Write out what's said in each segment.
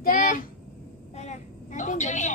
Udah. Sana. Nanti enggak bisa.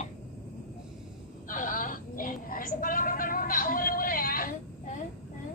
Sekolah ketemu tak ul-ul ya. Eh, eh, eh,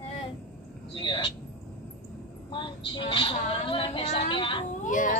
eh. Ya. Iya.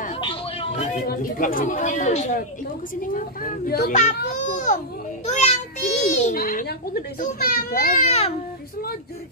Ke sini ngapain? Tuh papung. Tuh yang ting. Tuh Tuh mamam.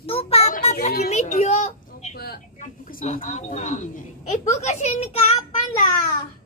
Tuh papa lagi video. Ibu ke sini kapan lah?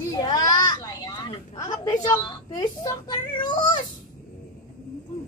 Iya. 19 lah ya. Anggap besok, besok terus.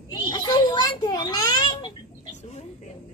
Kesuwen deneng.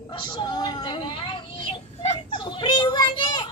Kesuwen deh. Iya. Kepriwan sih?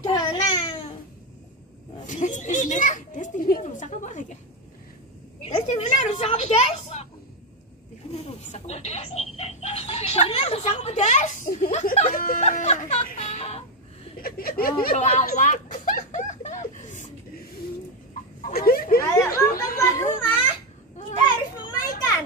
Deneng. Des TV rusak apa lagi? Steven rusak apa, Des? TV rusak apa? Steven rusak apa, Des? Kalau mau keluar rumah, kita harus memainkan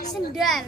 sendal.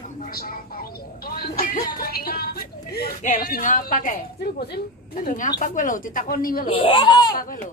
Kayak lagi ngapa kayak? Lagi ngapa gue lo? Ditakoni gue lo. Ngapa gue lo?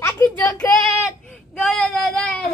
Lagi joget. Goyang goyang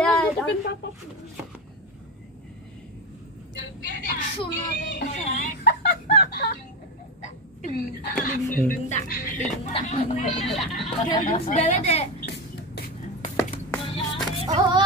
Oh,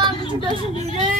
aku sudah sendiri.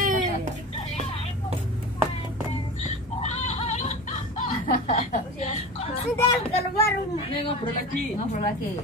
Sudah keluar rumah. Ini ngobrol lagi. Ngobrol lagi.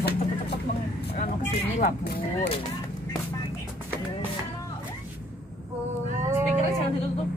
Cepet-cepet mau ke sini wabul. Speakernya jangan ditutup.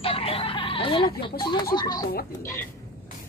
Ayo lagi apa sih ya sibuk banget ini.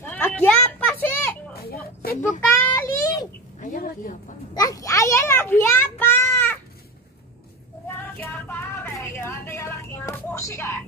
Lagi apa sih? Sibuk kali. Ayah lagi apa? Lagi ayah lagi apa? Lagi apa? Kayak ya, tinggal lagi kursi kan.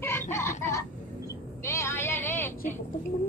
Nih ayah nih. Sibuk temen.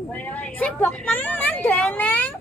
Sibuk teman Deneng.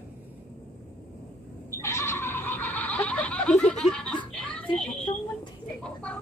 Sibuk Santur. Sibuk tuh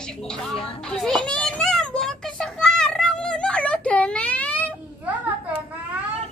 sibuk banget. Di sini nih buat ke sekarang ngono lo Deneng. Iya lo Deneng.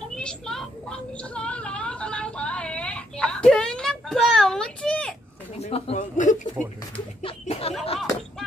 Salah, tenang baik ya. Deneng banget sih.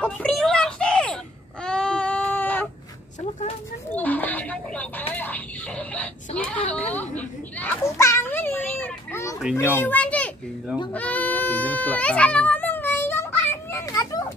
Kepriwan sih? Eh, Sama kangen. Sama kangen. aku kangen nih. Eh, Inyong. Inyong. Inyong Eh, selak eh, salah ngomong ngeyong kangen. Aduh.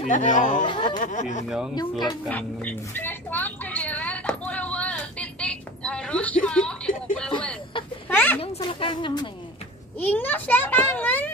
Inyong. Inyong harus mau? Yang salah kangen nih. Ingat saya kangen.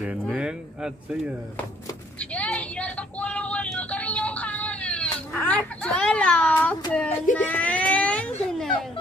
Deneng aja. Ya, Aja lah, geneng, geneng.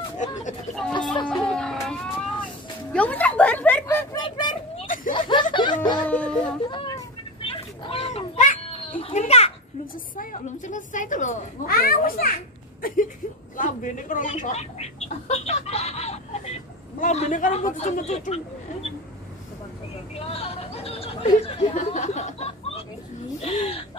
Eh, Ya. Kak. Belum selesai, belum selesai loh. Ah, kan kan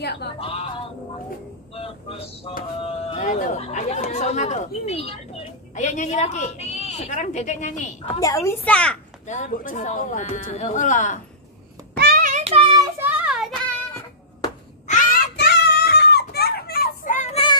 ya papa. Nah, tuh. Ayo nyanyi lagi. Sekarang dedek nyanyi. Tidak bisa. Terpesona. Oh. Terpesona. Atau terpesona.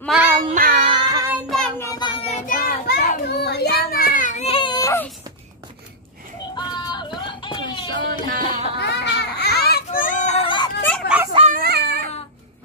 Mama dengan wajahmu yang manis. Aku terpesona.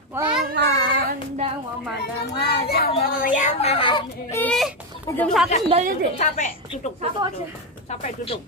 Memandang, memandang Wajahmu yang manis. Jam satu sendalnya deh. Capek, duduk. Satu aja. Capek, duduk.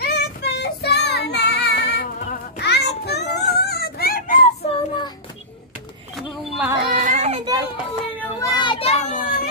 Terpesona. Aku terpesona Rumah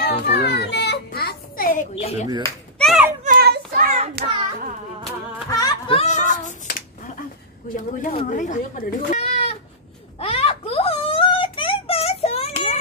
Oh, goyang ya? Asik ya. Ya. Terpesona Aku Goyang-goyang ngeri lah. Aku terpesona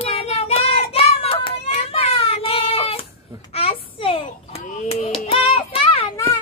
dengan wajahmu yang manis Asik Eh, Pesona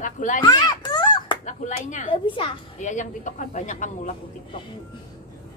lagu lainnya, Aku lagu lainnya. Gak bisa Ya yang TikTok kan banyak kamu lagu TikTok.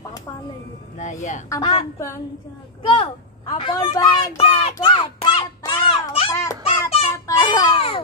Papa lagi Nah ya. Ampun bang jago Ampun bang jago Tetau Tetau Tetau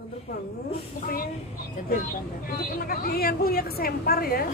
Mantap banget. Kepengen Jangan bangga. itu kena kaki yang punya kesempar ya.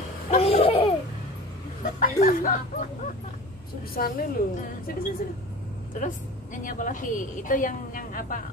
Susahnya loh. Sini sini sini. Terus nyanyi apa lagi? Itu yang yang apa?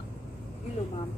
Ini loh, Mam.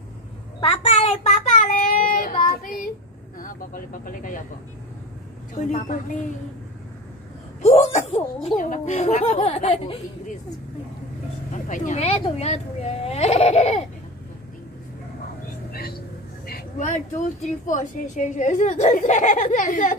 Papa le Papa le Papi Nah, kali kayak apa? Papa le Yang lagu, lagu, lagu Inggris. Kan banyak. Tuye tuye tuye One, two, three, four, six, six, six, six, six, six, six,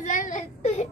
six.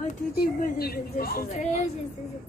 One, two, three, four, six, six, six, six, six, six, six.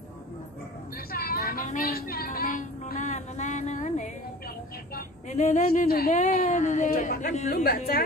Nenek makan belum Mbak Ca?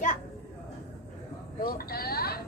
Ya.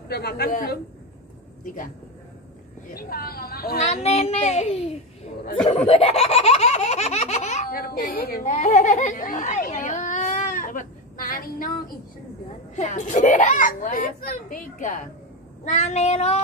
Udah makan belum? Tiga. Oh, nenek. Nanino ih tiga. Nanino.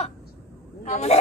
Kamu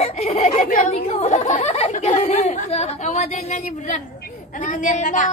nyanyi beneran. Nanti gantian kakak.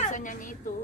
Bisa nyanyi itu.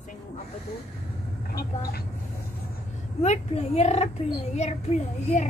Sing apa tuh? Apa? Word player, player, player.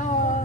Oh.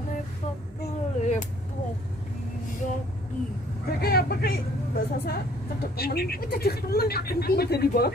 Kayak apa kayak Mbak Sasa cedek temen. Eh, Cedek temen. Aku jadi loh.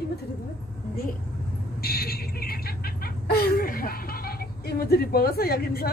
Ibu jadi banget. Nanti Ibu jadi banget saya yakin sa.